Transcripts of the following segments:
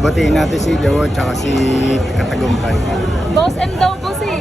batiin natin si Jowo at si Katagumpay. Boss M daw po si.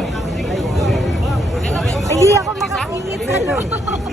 Hindi ako makasingit sa ano.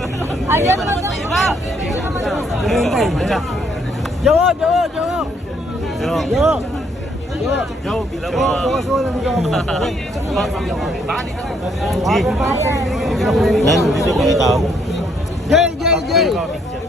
Ayan naman na. Jowo! Jowo! Jowo! Jowo! Jowo! Nan, dito yung tao. Jay! Jay! Jay!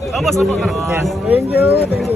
Tapos po. Yes. Thank you! Thank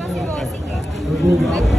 you!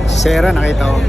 Sarah, nakita ko.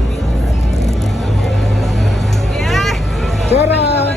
Yeah. Sarah!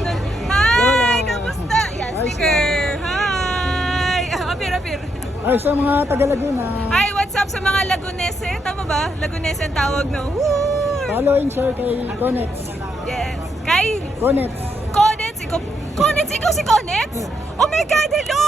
Hi! Kamusta? Yan, sticker. Hi! Apir, apir. Ay, sa mga taga Laguna. Hi, what's up sa mga Lagunese? Tama ba? Lagunese ang tawag, no? Woo! Follow and share kay Conets. Yes. Kay Conets. Conets, ikaw, Conets, ikaw si Conets? Oh my God, hello!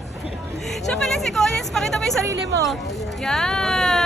Siya pala si Conets, pakita mo yung sarili mo. Yan!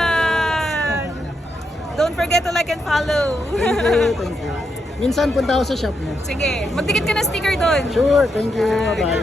Don't forget to like and follow. Thank you, thank you. Minsan punta ako sa shop mo. Sige, magdikit ka ng sticker doon. Sure, thank you. Bye-bye.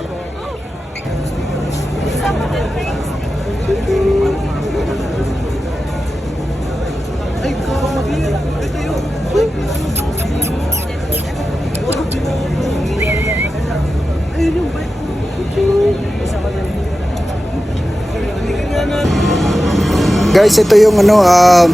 Guys, ito yung ano ah,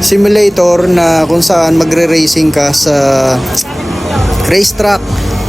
simulator na kung saan magre-racing ka sa racetrack.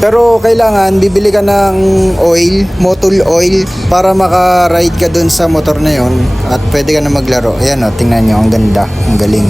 Pero kailangan bibili ka ng oil, motor oil para maka-ride ka dun sa motor na yon at pwede ka na maglaro. Ayan o, tingnan nyo, ang ganda, ang galing.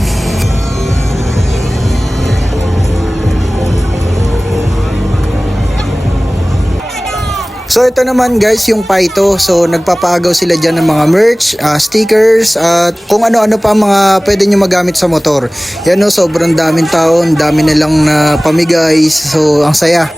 Ito naman guys yung Paito. So nagpapaagaw sila dyan ng mga merch, ah, stickers at kung ano-ano pa mga pwede nyo magamit sa motor. Yan o, sobrang daming tao, ang dami nilang na pamigay. So ang saya.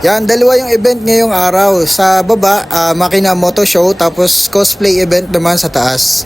Yan, dalawa yung event ngayong araw. Sa baba, ah, Makina Moto Show, tapos cosplay event naman sa taas.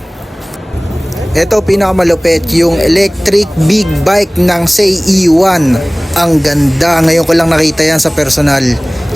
Ito pinakamalupit, yung electric big bike ng Say E1. Ang ganda. Ngayon ko lang nakita yan sa personal.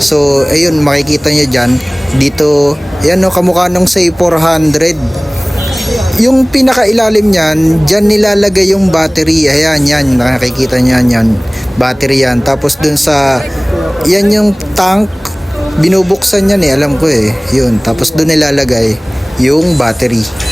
So, ayun, makikita nyo dyan. Dito, yan no, kamukha ng Say 400. Yung pinakailalim niyan, dyan nilalagay yung battery. Ayan, yan, nakikita niyan yan. Battery yan. Tapos dun sa, yan yung tank, binubuksan yan eh, alam ko eh. Yun, tapos dun nilalagay yung battery.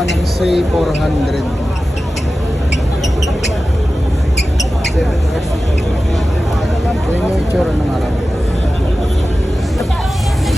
Kamukha ng say 400.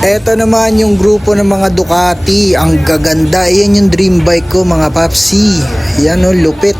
Ito naman yung grupo ng mga Ducati. Ang gaganda. Yan yung dream bike ko mga papsi. Yan o, lupit.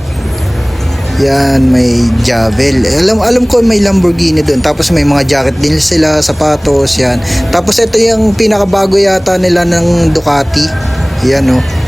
Yan, may Javel. Alam, alam ko may Lamborghini doon. Tapos may mga jacket din sila, sapatos, yan. Tapos ito yung pinakabago yata nila ng Ducati. Yan o.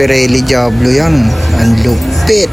Pirelli Diablo yan. Ang lupit.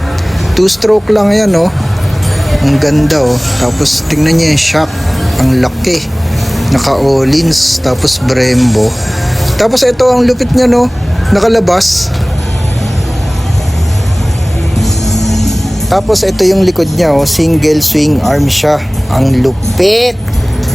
Two stroke lang yan o. Ang ganda o. Tapos tingnan niyo yung shock. Ang laki. Naka Olins. Tapos Brembo. Tapos ito ang lupit niya no. Nakalabas. Tapos ito yung likod niya oh, single swing arm siya. Ang lupit.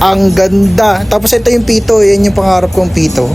Ang ganda. Tapos ito yung pito, yan yung pangarap kong pito.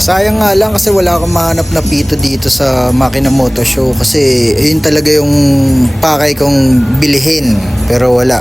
Sayang nga lang kasi wala akong mahanap na pito dito sa Makina Moto Show kasi yun talaga yung pakay kong bilihin pero wala.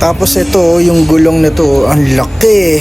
Tapos ito, yung gulong nito, ang laki.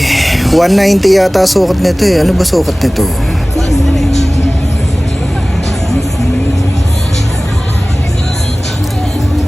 190 yata sukat nito eh. Ano ba sukat nito?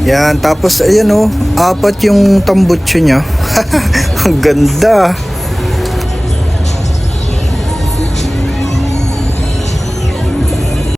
Yan, tapos ayan oh, apat yung tambutso niya. ang ganda.